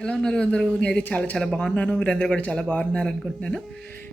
ఎలా ఉన్నారు అందరూ? నేనైతే చాలా చాలా బాగున్నాను. మీరందరూ కూడా చాలా బాగున్నారు అనుకుంటున్నాను.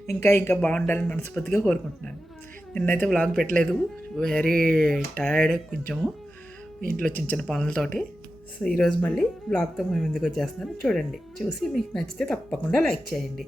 ఇంకా ఇంకా బాగుండాలని మనస్ఫూర్తిగా కోరుకుంటున్నాను. నిన్నైతే వ్లాగ్ పెట్టలేదు. వెరీ టైర్డ్ కొంచెము. ఇంట్లో చిన్న చిన్న పనులతోటి. సో ఈరోజు మళ్ళీ బ్లాగ్తో మేము ఎందుకు వచ్చేస్తున్నాను. చూడండి. చూసి మీకు నచ్చితే తప్పకుండా లైక్ చేయండి.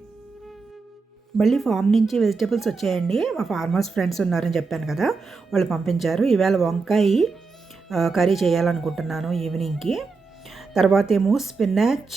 మళ్ళీ ఫామ్ నుంచి వెజిటేబుల్స్ వచ్చాయండి. మా ఫార్మర్స్ ఫ్రెండ్స్ ఉన్నారని చెప్పాను కదా. వాళ్ళు పంపించారు. ఈవేళ వంకాయ కర్రీ చేయాలనుకుంటున్నాను ఈవినింగ్కి తర్వాత ఏమో స్పినాచ్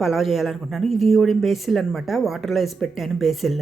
పలావ్ చేయాలనుకుంటున్నాను. ఇది కూడా బేసిల్ అనమాట వాటర్లో వేసి పెట్టాను బేసిల్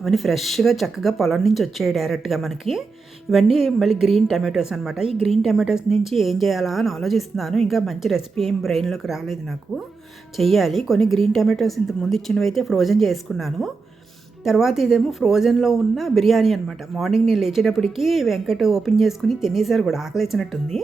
అవన్నీ ఫ్రెష్గా చక్కగా పొలం నుంచి వచ్చాయి డైరెక్ట్గా మనకి. ఇవన్నీ మళ్ళీ గ్రీన్ టమాటోస్ అనమాట ఈ గ్రీన్ టమాటోస్ నుంచి ఏం చేయాలా అని ఆలోచిస్తున్నాను. ఇంకా మంచి రెసిపీ ఏం బ్రెయిన్లోకి రాలేదు నాకు. చెయ్యాలి. కొన్ని గ్రీన్ టమాటోస్ ఇంతకు ముందు ఇచ్చినవి అయితే ఫ్రోజన్ చేసుకున్నాను. తర్వాత ఇదేమో ఫ్రోజన్లో ఉన్న బిర్యానీ అనమాట మార్నింగ్ నేను లేచేటప్పటికి వెంకట ఓపెన్ చేసుకుని తినేసారు కూడా. ఆకలిచ్చినట్టుంది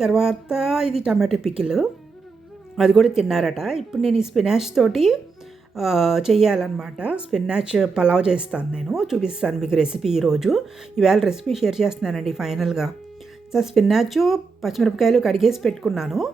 తర్వాత ఇది టమాటో పికిల్. అది కూడా తిన్నారట. ఇప్పుడు నేను ఈ స్పినాచ్ తోటి చేయాలన్నమాట స్పినాచ్ పలావ్ చేస్తాను నేను. చూపిస్తాను మీకు రెసిపీ ఈరోజు ఈవేళ రెసిపీ షేర్ చేస్తున్నానండి ఫైనల్గా. సో స్పినాచ్ పచ్చిమిరపకాయలు కడిగేసి పెట్టుకున్నాను.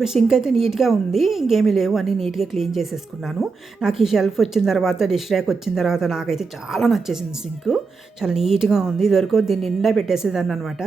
ఒక సింక్ అయితే నీట్గా ఉంది. ఇంకేమీ లేవు. అని నీట్గా క్లీన్ చేసేసుకున్నాను. నాకు ఈ షెల్ఫ్ వచ్చిన తర్వాత డిష్ ర్యాక్ వచ్చిన తర్వాత నాకైతే చాలా నచ్చేసింది సింక్. చాలా నీట్గా ఉంది. ఇదివరకు దీన్ని నిండా పెట్టేసేదాన్ని అనమాట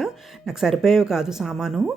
నాకు సరిపోయేవి కాదు సామాను.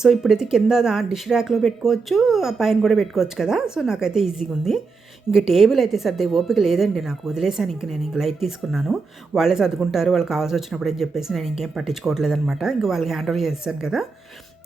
సో ఇప్పుడైతే కింద డిష్ ర్యాక్లో పెట్టుకోవచ్చు ఆ పైన కూడా పెట్టుకోవచ్చు కదా. సో నాకైతే ఈజీగా ఉంది. ఇంకా టేబుల్ అయితే సర్దే ఓపిక లేదండి నాకు వదిలేశాను ఇంక నేను ఇంక లైట్ తీసుకున్నాను. వాళ్ళే సర్దుకుంటారు వాళ్ళు కావాల్సి వచ్చినప్పుడు అని చెప్పేసి నేను ఇంకేం పట్టించుకోవట్లేదు అనమాట ఇంక వాళ్ళకి హ్యాండ్ ఓవర్ చేస్తాను కదా.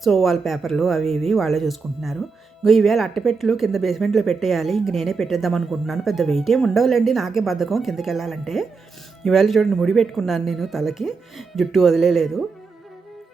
సో వాళ్ళ పేపర్లు అవి ఇవి వాళ్ళే చూసుకుంటున్నారు. ఇంకా ఈవేళ అట్టపెట్టెలు కింద బేస్మెంట్లో పెట్టేయాలి ఇంక నేనే పెట్టేద్దాం అనుకుంటున్నాను. పెద్ద వెయిట్ ఏమి ఉండవులేండి నాకే బద్ధకం కిందకి వెళ్ళాలంటే. ఈవేళ చూడండి ముడి పెట్టుకున్నాను నేను తలకి జుట్టు వదిలేదు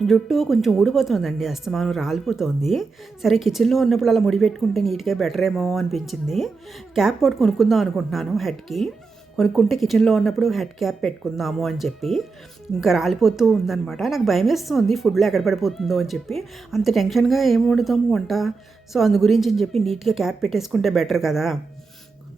జుట్టు కొంచెం ఊడిపోతుందండి అస్తమానం రాలిపోతుంది. సరే కిచెన్లో ఉన్నప్పుడు అలా ముడి పెట్టుకుంటే నీట్గా బెటర్ ఏమో అనిపించింది. క్యాప్ పోటు కొనుక్కుందాం అనుకుంటున్నాను హెడ్కి. కొనుక్కుంటే కిచెన్లో ఉన్నప్పుడు హెడ్ క్యాప్ పెట్టుకుందాము అని చెప్పి ఇంకా రాలిపోతూ ఉందనమాట నాకు భయం వేస్తుంది ఫుడ్లో ఎక్కడ పడిపోతుందో అని చెప్పి. అంత టెన్షన్గా ఏం వండుతాము వంట? సో అందు గురించి అని చెప్పి నీట్గా క్యాప్ పెట్టేసుకుంటే బెటర్ కదా.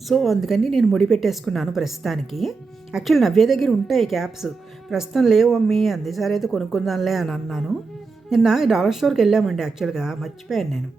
సో అందుకని నేను ముడి పెట్టేసుకున్నాను ప్రస్తుతానికి. యాక్చువల్ నవ్వే దగ్గర ఉంటాయి క్యాప్స్. ప్రస్తుతం లేవు అమ్మి అంది. సరే అయితే కొనుక్కుందాంలే అని అన్నాను. నిన్న డాలర్ స్టోర్కి వెళ్ళామండి యాక్చువల్గా మర్చిపోయాను నేను.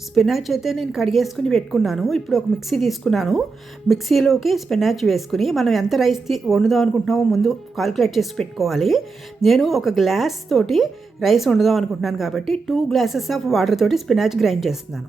స్పినాచ్ అయితే నేను కడిగేసుకుని పెట్టుకున్నాను. ఇప్పుడు ఒక మిక్సీ తీసుకున్నాను. మిక్సీలోకి స్పినాచ్ వేసుకుని మనం ఎంత రైస్ తీ వండుదాం అనుకుంటున్నామో ముందు కాల్కులేట్ చేసి పెట్టుకోవాలి. నేను ఒక గ్లాస్ తోటి రైస్ వండుదాం అనుకుంటున్నాను కాబట్టి టూ గ్లాసెస్ ఆఫ్ వాటర్ తోటి స్పినాచ్ గ్రైండ్ చేస్తున్నాను.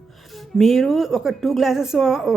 మీరు ఒక టూ గ్లాసెస్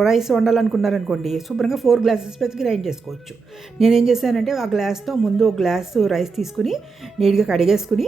రైస్ వండాలనుకున్నారనుకోండి శుభ్రంగా ఫోర్ గ్లాసెస్ పెట్టి గ్రైండ్ చేసుకోవచ్చు. నేనేం చేశానంటే ఆ గ్లాస్తో ముందు ఒక గ్లాసు రైస్ తీసుకుని నీట్గా కడిగేసుకుని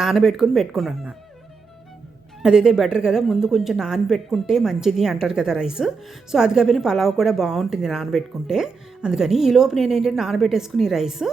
నానబెట్టుకుని పెట్టుకున్నాను. అదైతే బెటర్ కదా ముందు కొంచెం నానబెట్టుకుంటే మంచిది అంటారు కదా రైస్ సో అది కాబట్టి పలావ్ కూడా బాగుంటుంది నానబెట్టుకుంటే. అందుకని ఈ లోపు నేను ఏంటంటే నానబెట్టేసుకుని రైస్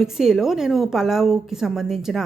మిక్సీలో నేను పలావ్కి సంబంధించిన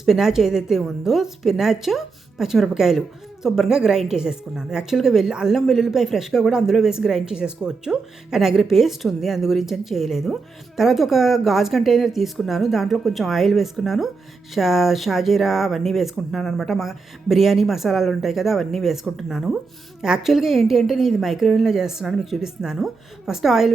స్పినాచ్ ఏదైతే ఉందో స్పినాచ్ పచ్చిమిరపకాయలు. శుభ్రంగా గ్రైండ్ చేసేసుకున్నాను. యాక్చువల్గా వెల్లు అల్లం వెల్లుల్లిపాయ ఫ్రెష్గా కూడా అందులో వేసి గ్రైండ్ చేసేసుకోవచ్చు. కానీ దగ్గర పేస్ట్ ఉంది అందు గురించి అని చేయలేదు. తర్వాత ఒక గాజు కంటైనర్ తీసుకున్నాను. దాంట్లో కొంచెం ఆయిల్ వేసుకున్నాను. షా షాజీరా అవన్నీ వేసుకుంటున్నాను అనమాట మా బిర్యానీ మసాలాలు ఉంటాయి కదా అవన్నీ వేసుకుంటున్నాను. యాక్చువల్గా ఏంటి అంటే నేను ఇది మైక్రోవేవ్లో చేస్తున్నాను మీకు చూపిస్తున్నాను. ఫస్ట్ ఆయిల్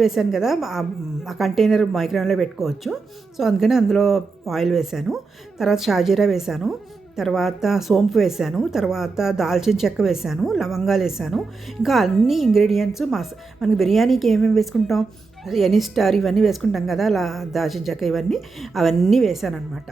వేసాను కదా ఆ- ఆ కంటైనర్ మైక్రోవేవ్లో పెట్టుకోవచ్చు. సో అందుకని అందులో ఆయిల్ వేసాను. తర్వాత షాజీరా వేసాను. తర్వాత సోంపు వేశాను తర్వాత దాల్చిన చెక్క వేశాను లవంగాలు వేసాను. ఇంకా అన్ని ఇంగ్రీడియంట్స్ మస మనకి బిర్యానీకి ఏమేమి వేసుకుంటాం? ఎనీ స్టార్ ఇవన్నీ వేసుకుంటాం కదా అలా దాల్చిన చెక్క ఇవన్నీ. అవన్నీ వేసాను అనమాట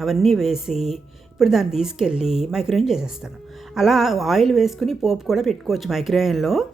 అవన్నీ వేసి ఇప్పుడు దాన్ని తీసుకెళ్ళి మైక్రోవేవ్ చేసేస్తాను. అలా ఆయిల్ వేసుకుని పోపు కూడా పెట్టుకోవచ్చు మైక్రోవేవ్లో.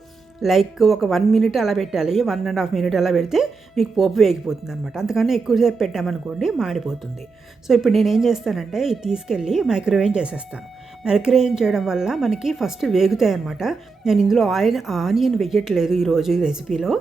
లైక్ ఒక వన్ మినిట్ అలా పెట్టాలి. వన్ అండ్ హాఫ్ మినిట్ అలా పెడితే మీకు పోపు వేగిపోతుంది అనమాట అంతకన్నా ఎక్కువసేపు పెట్టామనుకోండి మాడిపోతుంది. సో ఇప్పుడు నేను ఏం చేస్తానంటే ఇది తీసుకెళ్ళి మైక్రోవేవ్ చేసేస్తాను. మైక్రోవేవ్ చేయడం వల్ల మనకి ఫస్ట్ వేగుతాయి అనమాట నేను ఇందులో ఆయిల్ ఆనియన్ వేయట్లేదు ఈరోజు ఈ రెసిపీలో.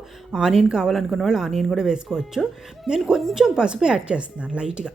ఆనియన్ కావాలనుకున్న వాళ్ళు ఆనియన్ కూడా వేసుకోవచ్చు. నేను కొంచెం పసుపు యాడ్ చేస్తున్నాను లైట్గా.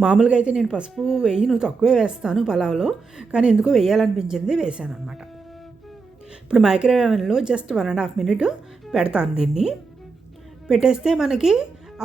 మామూలుగా అయితే నేను పసుపు వేయను తక్కువే వేస్తాను పలావ్లో. కానీ ఎందుకో వేయాలనిపించింది వేసాను అనమాట ఇప్పుడు మైక్రోవేవ్లో just one and half minute పెడతాను దీన్ని. పెట్టేస్తే మనకి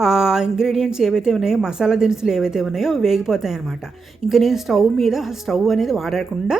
ఆ ఇంగ్రీడియంట్స్ ఏవైతే ఉన్నాయో మసాలా దినుసులు ఏవైతే ఉన్నాయో వేగిపోతాయి అనమాట ఇంకా నేను స్టవ్ మీద స్టవ్ అనేది వాడకుండా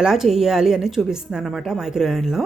ఎలా చేయాలి అనేది చూపిస్తున్నాను అనమాట మైక్రోవేవ్లో.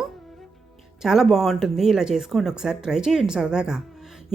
చాలా బాగుంటుంది. ఇలా చేసుకోండి. ఒకసారి ట్రై చేయండి సరదాగా.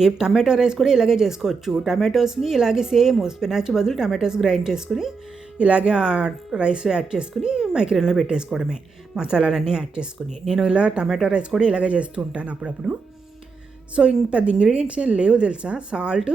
ఏ టమాటో రైస్ కూడా ఇలాగే చేసుకోవచ్చు. టమాటోస్ని ఇలాగే సేమ్ స్పినాచ్ బదులు టమాటోస్ గ్రైండ్ చేసుకుని ఇలాగే రైస్ యాడ్ చేసుకుని మైక్రోవేవ్లో పెట్టేసుకోవడమే. మసాలాలన్నీ యాడ్ చేసుకుని. నేను ఇలా టమాటో రైస్ కూడా ఇలాగే చేస్తూ ఉంటాను అప్పుడప్పుడు. సో ఇంక పెద్ద ఇంగ్రీడియంట్స్ ఏం లేవు తెలుసా? సాల్ట్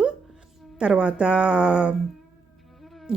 తర్వాత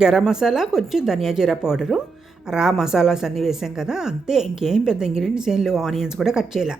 గరం మసాలా కొంచెం ధనియా జీరా పౌడరు రా మసాలాస్ అన్నీ వేసాం కదా అంతే. ఇంకేం పెద్ద ఇంగ్రీడియంట్స్ ఏం లేవు. ఆనియన్స్ కూడా కట్ చేయాల.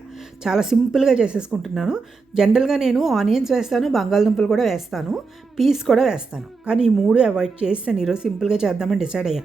చాలా సింపుల్గా చేసేసుకుంటున్నాను. జనరల్గా నేను ఆనియన్స్ వేస్తాను బంగాళదుంపలు కూడా వేస్తాను పీస్ కూడా వేస్తాను. కానీ ఈ మూడు అవాయిడ్ చేస్తాను ఈరోజు సింపుల్గా చేద్దామని డిసైడ్ అయ్యా.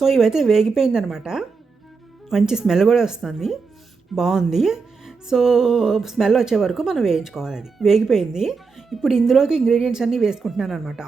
సో ఇవైతే వేగిపోయిందనమాట. మంచి స్మెల్ కూడా వస్తుంది. బాగుంది. సో స్మెల్ వచ్చే వరకు మనం వేయించుకోవాలి అది. వేగిపోయింది. ఇప్పుడు ఇందులోకి ఇంగ్రీడియంట్స్ అన్నీ వేసుకుంటున్నాను అనమాట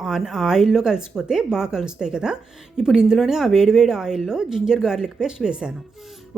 ఆయిల్లో కలిసిపోతే బాగా కలుస్తాయి కదా. ఇప్పుడు ఇందులోనే ఆ వేడివేడి ఆయిల్లో జింజర్ గార్లిక్ పేస్ట్ వేశాను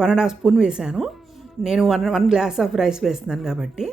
వన్ అండ్ హాఫ్ స్పూన్ వేశాను నేను one one glass of rice వేస్తున్నాను కాబట్టి.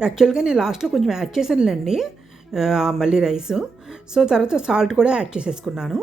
యాక్చువల్గా నేను లాస్ట్లో కొంచెం యాడ్ చేశానులేండి మళ్ళీ రైస్. సో తర్వాత సాల్ట్ కూడా యాడ్ చేసేసుకున్నాను.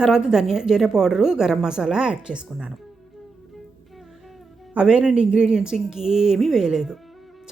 తర్వాత ధనియా జీరా పౌడరు గరం మసాలా యాడ్ చేసుకున్నాను. అవేనండి ఇంగ్రీడియంట్స్ ఇంకేమీ వేయలేదు.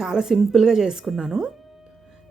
చాలా సింపుల్గా చేసుకున్నాను.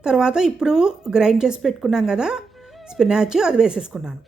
తర్వాత ఇప్పుడు గ్రైండ్ చేసి పెట్టుకున్నాం కదా స్పినాచ్ అది వేసేసుకున్నాను.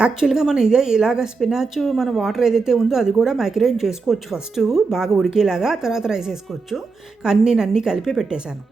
యాక్చువల్గా మనం ఇదే ఇలాగ స్పినాచ్ మన వాటర్ ఏదైతే ఉందో అది కూడా మైక్రోవేవ్ చేసుకోవచ్చు ఫస్ట్ బాగా ఉడికేలాగా తర్వాత రైస్ వేసుకోవచ్చు. కానీ నేను అన్నీ కలిపి పెట్టేశాను.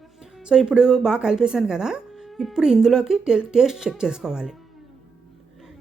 సో ఇప్పుడు బాగా కలిపేశాను కదా ఇప్పుడు ఇందులోకి టే- టేస్ట్ చెక్ చేసుకోవాలి.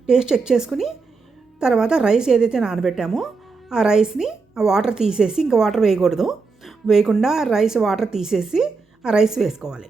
టేస్ట్ చెక్ చేసుకుని తర్వాత రైస్ ఏదైతే నానబెట్టామో ఆ రైస్ని ఆ వాటర్ తీసేసి ఇంకా వాటర్ వేయకూడదు. వేయకుండా ఆ రైస్ వాటర్ తీసేసి ఆ రైస్ వేసుకోవాలి.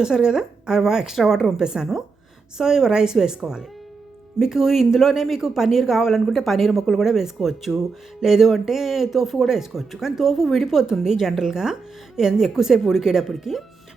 చూసారు కదా? ఆ ఎక్స్ట్రా వాటర్ పంపేశాను సో ఇవి రైస్ వేసుకోవాలి. మీకు ఇందులోనే మీకు పన్నీర్ కావాలనుకుంటే పన్నీర్ ముక్కలు కూడా వేసుకోవచ్చు. లేదు అంటే తోఫు కూడా వేసుకోవచ్చు. కానీ తోఫు విడిపోతుంది జనరల్గా ఎక్కువసేపు ఉడికేటప్పటికి.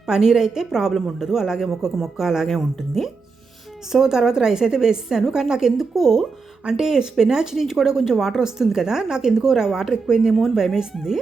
పన్నీర్ అయితే ప్రాబ్లం ఉండదు. అలాగే మొక్కకు మొక్క అలాగే ఉంటుంది. సో తర్వాత రైస్ అయితే వేసేసాను. కానీ నాకు ఎందుకో అంటే స్పినాచ్ నుంచి కూడా కొంచెం వాటర్ వస్తుంది కదా నాకు ఎందుకో వాటర్ ఎక్కువైందేమో అని భయమేసింది.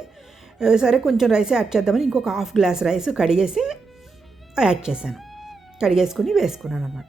సరే కొంచెం రైస్ యాడ్ చేద్దామని ఇంకొక హాఫ్ గ్లాస్ రైస్ కడిగేసి యాడ్ చేశాను. కడిగేసుకుని వేసుకున్నాను అనమాట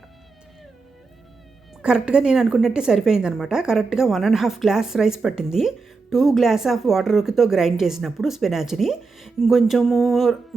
కరెక్ట్గా నేను అనుకున్నట్టే సరిపోయిందనమాట కరెక్ట్గా one and half glass rice పట్టింది. టూ గ్లాస్ ఆఫ్ వాటర్తో గ్రైండ్ చేసినప్పుడు స్పినాచ్ని. ఇంకొంచెము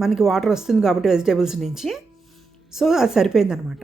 మనకి వాటర్ వస్తుంది కాబట్టి వెజిటేబుల్స్ నుంచి. సో అది సరిపోయిందనమాట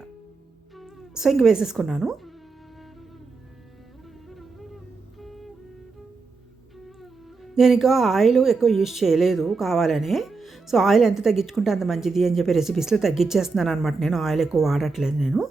సో ఇంక వేసేసుకున్నాను. నేను ఇంకా ఆయిల్ ఎక్కువ యూజ్ చేయలేదు కావాలనే. సో ఆయిల్ ఎంత తగ్గించుకుంటే అంత మంచిది అని చెప్పి రెసిపీస్లో తగ్గించేస్తున్నాను అనమాట నేను. ఆయిల్ ఎక్కువ వాడట్లేదు నేను.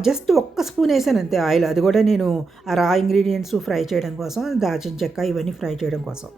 జస్ట్ ఒక్క స్పూన్ వేసాను అంతే ఆయిల్. అది కూడా నేను ఆ రా ఇంగ్రీడియంట్స్ ఫ్రై చేయడం కోసం దాచిన చెక్క ఇవన్నీ ఫ్రై చేయడం కోసం.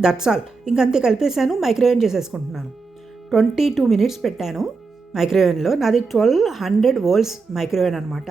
దట్స్ ఆల్ ఇంకంతే కలిపేసాను మైక్రోవేవ్ చేసేసుకుంటున్నాను. ట్వంటీ టూ మినిట్స్ పెట్టాను. మైక్రోవేవ్లో. నాది ట్వెల్వ్ హండ్రెడ్ వోల్ట్స్ మైక్రోవేవ్ అనమాట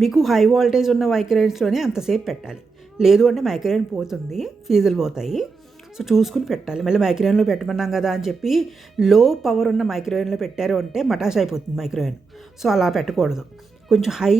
మీకు హై వోల్టేజ్ ఉన్న మైక్రోవేవ్స్లోనే అంతసేపు పెట్టాలి. లేదు అంటే మైక్రోవేవ్ పోతుంది ఫీజులు పోతాయి. సో చూసుకుని పెట్టాలి. మళ్ళీ మైక్రోవేవ్లో పెట్టమన్నాం కదా అని చెప్పి లో పవర్ ఉన్న మైక్రోవేవ్లో పెట్టారు అంటే మటాష్ అయిపోతుంది మైక్రోవేవ్. సో అలా పెట్టకూడదు. కొంచెం హై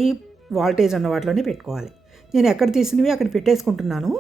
వాల్టేజ్ ఉన్న వాటిలోనే పెట్టుకోవాలి. నేను ఎక్కడ తీసినవి అక్కడ పెట్టేసుకుంటున్నాను.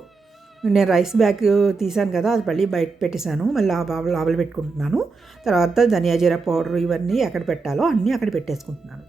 నేను రైస్ బ్యాగ్ తీసాను కదా అది మళ్ళీ బయట పెట్టేశాను. మళ్ళీ లోపల పెట్టుకుంటున్నాను. తర్వాత ధనియా జీరా పౌడర్ ఇవన్నీ ఎక్కడ పెట్టాలో అన్నీ అక్కడ పెట్టేసుకుంటున్నాను.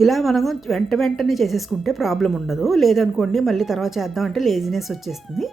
ఇలా మనం వెంట వెంటనే చేసేసుకుంటే ప్రాబ్లం ఉండదు. లేదనుకోండి మళ్ళీ తర్వాత చేద్దామంటే లేజినెస్ వచ్చేస్తుంది.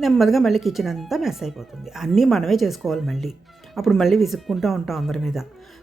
నెమ్మదిగా మళ్ళీ కిచెన్ అంతా మెస్ అయిపోతుంది. అన్నీ మనమే చేసుకోవాలి మళ్ళీ. అప్పుడు మళ్ళీ విసుక్కుంటూ ఉంటాం అందరి మీద.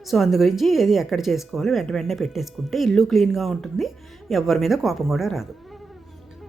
సో అందు గురించి ఏది ఎక్కడ చేసుకోవాలో వెంట వెంటనే పెట్టేసుకుంటే ఇల్లు క్లీన్గా ఉంటుంది. ఎవరి మీద కోపం కూడా రాదు.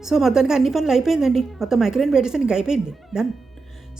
సో మొత్తానికి అన్ని పనులు అయిపోయిందండి. మొత్తం మైక్రోవేవ్ పెట్టేసాను ఇంక అయిపోయింది. డన్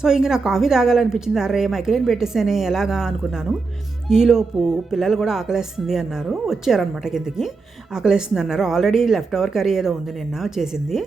సో ఇంక నాకు కాఫీ తాగాలనిపించింది. అరే మైక్రోవేవ్ పెట్టేసానే ఎలాగా అనుకున్నాను. ఈలోపు పిల్లలు కూడా ఆకలేస్తుంది అన్నారు. వచ్చారనమాట కిందకి. ఆకలేస్తుంది అన్నారు. ఆల్రెడీ లెఫ్ట్ ఓవర్ కర్రీ ఏదో ఉంది నిన్న చేసింది.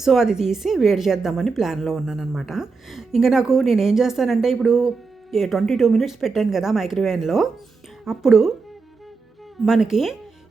సో అది తీసి వేడి చేద్దామని ప్లాన్లో ఉన్నానమాట ఇంకా నాకు నేను ఏం చేస్తానంటే ఇప్పుడు ట్వంటీ టూ మినిట్స్ పెట్టాను కదా మైక్రోవేవ్లో అప్పుడు మనకి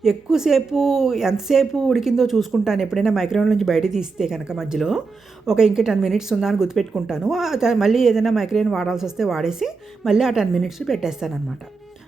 ఎక్కువసేపు ఎంతసేపు ఉడికిందో చూసుకుంటాను. ఎప్పుడైనా మైక్రోవేవ్ నుంచి బయట తీస్తే కనుక మధ్యలో ఒక ఇంకా టెన్ మినిట్స్ ఉందా అని గుర్తుపెట్టుకుంటాను. మళ్ళీ ఏదైనా మైక్రోవేవ్ వాడాల్సి వస్తే వాడేసి మళ్ళీ ఆ టెన్ మినిట్స్ పెట్టేస్తాను అనమాట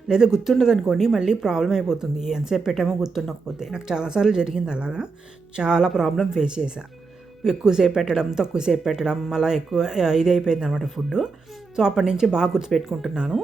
లేదా గుర్తుండదు అనుకోండి మళ్ళీ ప్రాబ్లం అయిపోతుంది. ఎంతసేపు పెట్టామో గుర్తుండకపోతే. నాకు చాలాసార్లు జరిగింది అలాగా. చాలా ప్రాబ్లం ఫేస్ చేశా. ఎక్కువసేపు పెట్టడం తక్కువసేపు పెట్టడం అలా ఎక్కువ ఇది అయిపోయింది అనమాట ఫుడ్ సో అప్పటి నుంచి బాగా గుర్తుపెట్టుకుంటున్నాను.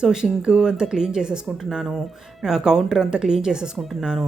సో షింక్ అంతా క్లీన్ చేసేసుకుంటున్నాను కౌంటర్ అంతా క్లీన్ చేసేసుకుంటున్నాను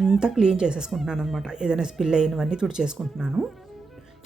అంతా క్లీన్ చేసేసుకుంటున్నాను అనమాట ఏదైనా స్పిల్ అయినవన్నీ తుడిచేసుకుంటున్నాను.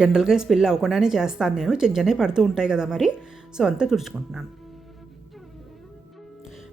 జనరల్గా స్పిల్ అవ్వకుండానే చేస్తాను నేను చిన్న చిన్నవి పడుతూ ఉంటాయి కదా మరి సో అంతా తుడుచుకుంటున్నాను.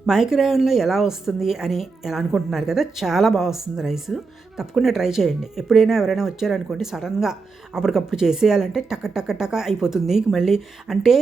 మైక్రోవేవ్లో ఎలా వస్తుంది అని ఎలా అనుకుంటున్నారు కదా చాలా బాగా వస్తుంది రైస్. తప్పకుండా ట్రై చేయండి. ఎప్పుడైనా ఎవరైనా వచ్చారనుకోండి సడన్గా అప్పటికప్పుడు చేసేయాలంటే టక టక టక అయిపోతుంది. ఇంక మళ్ళీ అంటే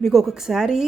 మీకు ఒక్కొక్కసారి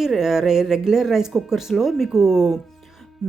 రెగ్యులర్ రైస్ కుక్కర్స్లో మీకు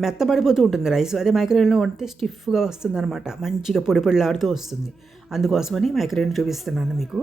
మెత్తబడిపోతూ ఉంటుంది రైస్ అదే మైక్రోవేవ్లో వండితే స్టిఫ్గా వస్తుంది అనమాట మంచిగా పొడి పొడిలాడుతూ వస్తుంది. అందుకోసమని మైక్రోవేవ్ చూపిస్తున్నాను మీకు.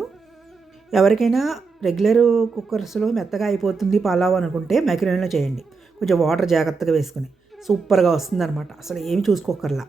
ఎవరికైనా రెగ్యులర్ కుక్కర్స్లో మెత్తగా అయిపోతుంది పలావ్ అనుకుంటే మైక్రోవేవ్లో చేయండి. కొంచెం వాటర్ జాగ్రత్తగా వేసుకుని. సూపర్గా వస్తుంది అనమాట అసలు ఏమి చూసుకోకర్లా.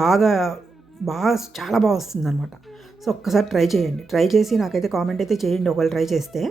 బాగా బాగా చాలా బాగా వస్తుంది అనమాట సో ఒక్కసారి ట్రై చేయండి. ట్రై చేసి నాకైతే కామెంట్ అయితే చేయండి. ఒకవేళ ట్రై చేస్తే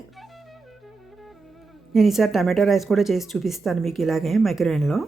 నేను ఈసారి టమాటో రైస్ కూడా చేసి చూపిస్తాను మీకు ఇలాగే మైక్రోవేవ్లో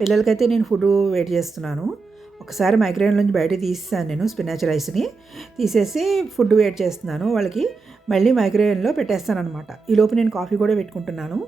పిల్లలకైతే నేను ఫుడ్ వెయిట్ చేస్తున్నాను. ఒకసారి మైక్రోవేవ్ నుంచి బయట తీసాను నేను స్పినాచ్ రైస్ని. తీసేసి ఫుడ్ వెయిట్ చేస్తున్నాను. వాళ్ళకి మళ్ళీ మైక్రోవేవ్లో పెట్టేస్తాను అనమాట ఈలోపు నేను కాఫీ కూడా పెట్టుకుంటున్నాను.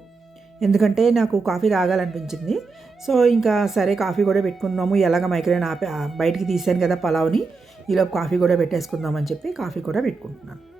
ఎందుకంటే నాకు కాఫీ తాగాలనిపించింది. సో ఇంకా సరే కాఫీ కూడా పెట్టుకుందాము. ఎలాగ మైక్రోవేవ్ ఆపి ఆ, బయటికి తీసాను కదా పలావ్ని. ఈలోపు కాఫీ కూడా పెట్టేసుకుందామని చెప్పి కాఫీ కూడా పెట్టుకుంటున్నాను.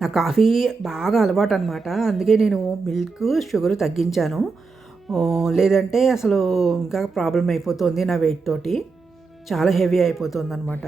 నా కాఫీ బాగా అలవాటు అనమాట అందుకే నేను మిల్క్ షుగర్ తగ్గించాను. లేదంటే అసలు ఇంకా ప్రాబ్లం అయిపోతుంది నా వెయిట్ తోటి. చాలా హెవీ అయిపోతుంది అనమాట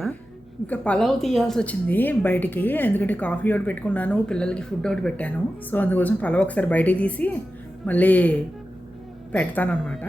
ఇంకా పలావ్ తీయాల్సి వచ్చింది బయటికి. ఎందుకంటే కాఫీ ఒకటి పెట్టుకున్నాను పిల్లలకి ఫుడ్ ఒకటి పెట్టాను. సో అందుకోసం పలావ్ ఒకసారి బయటికి తీసి మళ్ళీ పెడతాను అనమాట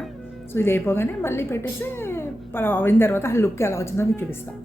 సో ఇది అయిపోగానే మళ్ళీ పెట్టేసి పలావ్ అయిన తర్వాత లుక్ ఎలా వచ్చిందో మీకు చూపిస్తాను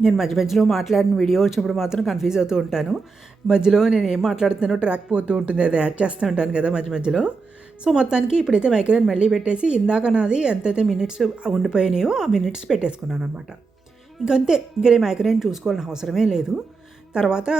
నేను మధ్య మధ్యలో మాట్లాడిన వీడియో వచ్చినప్పుడు మాత్రం కన్ఫ్యూజ్ అవుతూ ఉంటాను. మధ్యలో నేను ఏం మాట్లాడుతున్నానో ట్రాక్ పోతూ ఉంటుంది. అది యాడ్ చేస్తూ ఉంటాను కదా మధ్య మధ్యలో. సో మొత్తానికి ఇప్పుడైతే మైక్రోవేవ్ మళ్ళీ పెట్టేసి ఇందాక నాది ఎంతైతే మినిట్స్ ఉండిపోయినాయో ఆ మినిట్స్ పెట్టేసుకున్నాను అనమాట ఇంకంతే. ఇంకా నేను మైక్రోవేవ్ చూసుకోవాలని అవసరమే లేదు. తర్వాత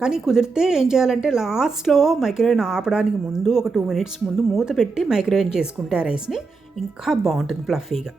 కానీ కుదిరితే ఏం చేయాలంటే లాస్ట్లో మైక్రోవేవ్ ఆపడానికి ముందు ఒక టూ మినిట్స్ ముందు మూత పెట్టి మైక్రోవేవ్ చేసుకుంటే ఆ రైస్ని ఇంకా బాగుంటుంది ప్లఫీగా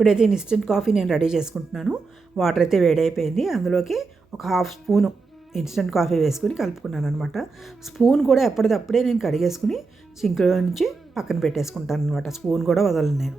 ఇప్పుడైతే ఇన్స్టెంట్ కాఫీ నేను రెడీ చేసుకుంటున్నాను. వాటర్ అయితే వేడైపోయింది. అందులోకి ఒక హాఫ్ స్పూను ఇన్స్టెంట్ కాఫీ వేసుకుని కలుపుకున్నాను అనమాట స్పూన్ కూడా ఎప్పటిదప్పుడే నేను కడిగేసుకుని సింక్లో నుంచి పక్కన పెట్టేసుకుంటాను అనమాట స్పూన్ కూడా వదలను నేను.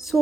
సో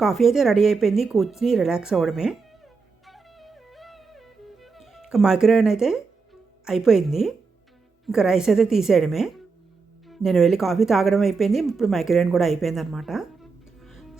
కాఫీ అయితే రెడీ అయిపోయింది. కూర్చుని రిలాక్స్ అవ్వడమే. ఇంకా మైక్రోవేవ్ అయితే అయిపోయింది. ఇంకా రైస్ అయితే తీసేయడమే. నేను వెళ్ళి కాఫీ తాగడం అయిపోయింది. ఇప్పుడు మైక్రోవేవ్ కూడా అయిపోయింది అనమాట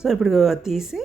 సో ఇప్పుడు తీసి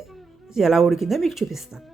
ఎలా ఉడికిందో మీకు చూపిస్తాను.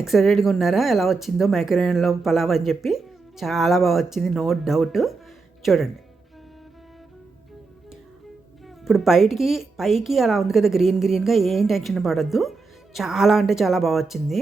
ఎక్సైటెడ్గా ఉన్నారా? ఎలా వచ్చిందో మైక్రోవేవ్లో పలావ్ అని చెప్పి చాలా బాగా వచ్చింది నో డౌట్. చూడండి. ఇప్పుడు బయటికి పైకి అలా ఉంది కదా గ్రీన్ గ్రీన్గా ఏం టెన్షన్ పడద్దు. చాలా అంటే చాలా బాగా వచ్చింది.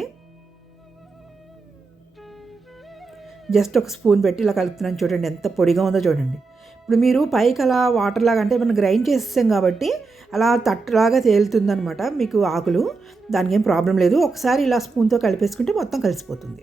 జస్ట్ ఒక స్పూన్ పెట్టి ఇలా కలుపుతున్నాను చూడండి ఎంత పొడిగా ఉందో చూడండి. ఇప్పుడు మీరు పైకి అలా వాటర్ లాగా అంటే మనం గ్రైండ్ చేసేసాం కాబట్టి అలా తట్టులాగా తేలుతుందనమాట మీకు ఆకులు. దానికి ఏం ప్రాబ్లం లేదు. ఒకసారి ఇలా స్పూన్తో కలిపేసుకుంటే మొత్తం కలిసిపోతుంది.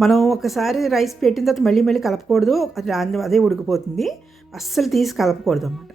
మనం ఒకసారి రైస్ పెట్టిన తర్వాత మళ్ళీ మళ్ళీ కలపకూడదు. అది అదే ఉడికిపోతుంది. అస్సలు తీసి కలపకూడదు అనమాట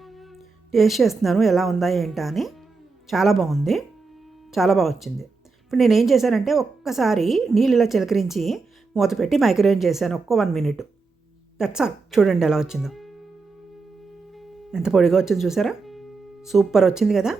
టేస్ట్ చేస్తున్నాను. ఎలా ఉందా ఏంటా అని. చాలా బాగుంది. చాలా బాగా వచ్చింది. ఇప్పుడు నేను ఏం చేశానంటే ఒక్కసారి నీళ్ళు ఇలా చిలకరించి మూత పెట్టి మైక్రోవేవ్ చేశాను. ఒక్క వన్ మినిట్ దట్స్ ఆల్ చూడండి ఎలా వచ్చిందో. ఎంత పొడిగా వచ్చింది చూసారా? సూపర్ వచ్చింది కదా?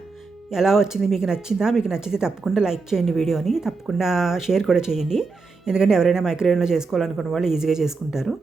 ఎలా వచ్చింది? మీకు నచ్చిందా? మీకు నచ్చితే తప్పకుండా లైక్ చేయండి వీడియోని. తప్పకుండా షేర్ కూడా చేయండి. ఎందుకంటే ఎవరైనా మైక్రోవేవ్లో చేసుకోవాలనుకున్న వాళ్ళు ఈజీగా చేసుకుంటారు.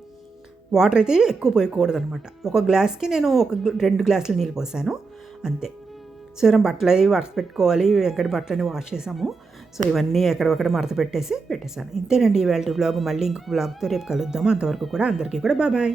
వాటర్ అయితే ఎక్కువ పోయకూడదు అనమాట ఒక గ్లాస్కి నేను ఒక రెండు గ్లాసులు నీళ్ళు పోసాను. అంతే. సో బట్టలు అవి వాటర్ పెట్టుకోవాలి. ఎక్కడ బట్టలని వాష్ చేసాము. సో ఇవన్నీ ఎక్కడొక్కడ మడత పెట్టేసి పెట్టేశాను. ఇంతేనండి ఇవాళ బ్లాగ్. మళ్ళీ ఇంకొక బ్లాగ్తో రేపు కలుద్దాము. అంతవరకు కూడా అందరికీ కూడా బాబాయ్